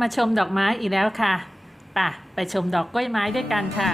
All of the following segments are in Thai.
มาชมดอกไม้อีกแล้วค่ะป่ะไปชมดอกกล้วยไม้ด้วยกันค่ะ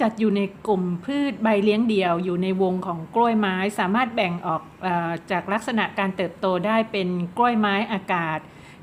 จัดอยู่ในกลุ่มพืชใบเลี้ยงเดี่ยว อยู่ในวงของกล้วยไม้ สามารถแบ่งออกอจากลักษณะการเติบโตได้เป็นกล้วยไม้อากาศ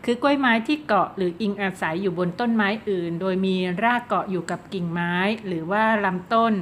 คือกล้วยไม้ที่เกาะหรืออิงอาศัยอยู่บนต้นไม้อื่น โดยมีรากเกาะอยู่กับกิ่งไม้ หรือว่าลำต้น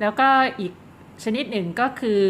แล้วก็อีกชนิดหนึ่งก็คือ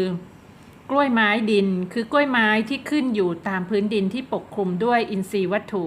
กล้วยไม้ดิน คือกล้วยไม้ที่ขึ้นอยู่ตามพื้นดินที่ปกคลุมด้วยอินทรีย์วัตถุ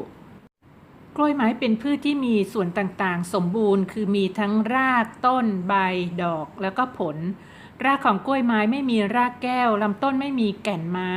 กล้วยไม้เป็นพืชที่มีส่วนต่างๆ สมบูรณ์ คือมีทั้งรากต้นใบดอกแล้วก็ผล รากของกล้วยไม้ไม่มีรากแก้วลำต้นไม่มีแก่นไม้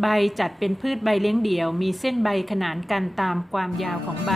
ใบจัดเป็นพืชใบเลี้ยงเดี่ยว มีเส้นใบขนานกันตามความยาวของใบ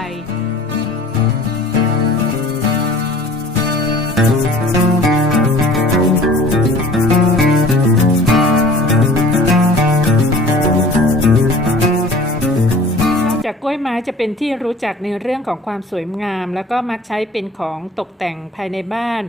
วยไม้จะเป็นที่รู้จักในเรื่องของความสวยงาม แล้วก็มักใช้เป็นของตกแต่งภายในบ้าน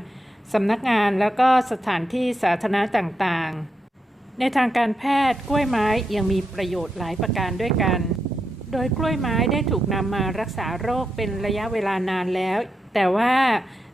สำนักงานแล้วก็สถานที่สาธารณะต่างๆ ในทางการแพทย์กล้วยไม้ยังมีประโยชน์หลายประการด้วยกัน โดยกล้วยไม้ได้ถูกนำมารักษาโรคเป็นระยะเวลานานแล้ว แต่ว่า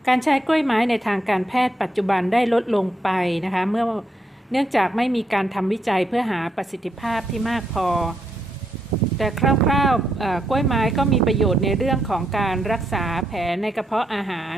การใช้กล้วยไม้ในทางการแพทย์ปัจจุบันได้ลดลงไปนะคะ เมื่อเนื่องจากไม่มีการทำวิจัยเพื่อหาประสิทธิภาพที่มากพอ แต่คร่าวๆกล้วยไม้ก็มีประโยชน์ในเรื่องของการรักษาแผลในกระเพาะอาหาร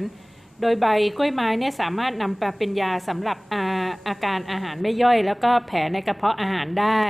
โดยใบกล้วยไม้เนี่ยสามารถนำมาเป็นยาสำหรับอาอาการอาหารไม่ย่อย แล้วก็แผลในกระเพาะอาหารได้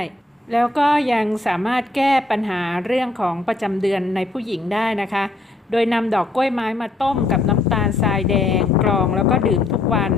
แล้วก็ยังสามารถแก้ปัญหาเรื่องของประจำเดือนในผู้หญิงได้นะคะ โดยนำดอกกล้วยไม้มาต้มกับน้ำตาลทรายแดงกรองแล้วก็ดื่มทุกวัน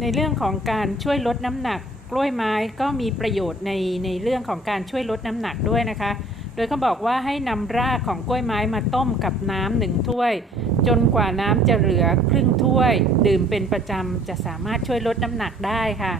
ในเรื่องของการช่วยลดน้ำหนัก กล้วยไม้ก็มีประโยชน์ในในเรื่องของการช่วยลดน้ำหนักด้วยนะคะ โดยเขาบอกว่าให้นำรากของกล้วยไม้มาต้มกับน้ำหนึ่งถ้วย จนกว่าน้ำจะเหลือครึ่งถ้วย ดื่มเป็นประจำจะสามารถช่วยลดน้ำหนักได้ค่ะ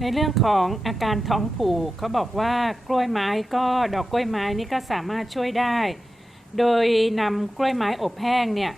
ในเรื่องของอาการท้องผูกเขาบอกว่ากล้วยไม้ก็ดอกกล้วยไม้นี่ก็สามารถช่วยได้ โดยนำกล้วยไม้อบแห้งเนี่ย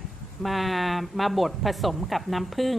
มามาบดผสมกับน้ำผึ้ง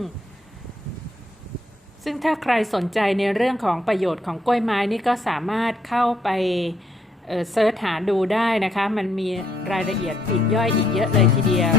ซึ่งถ้าใครสนใจในเรื่องของประโยชน์ของกล้วยไม้นี่ก็สามารถเข้าไปเซิร์ชหาดูได้นะคะ มันมีรายละเอียดปลีกย่อยอีกเยอะเลยทีเดียว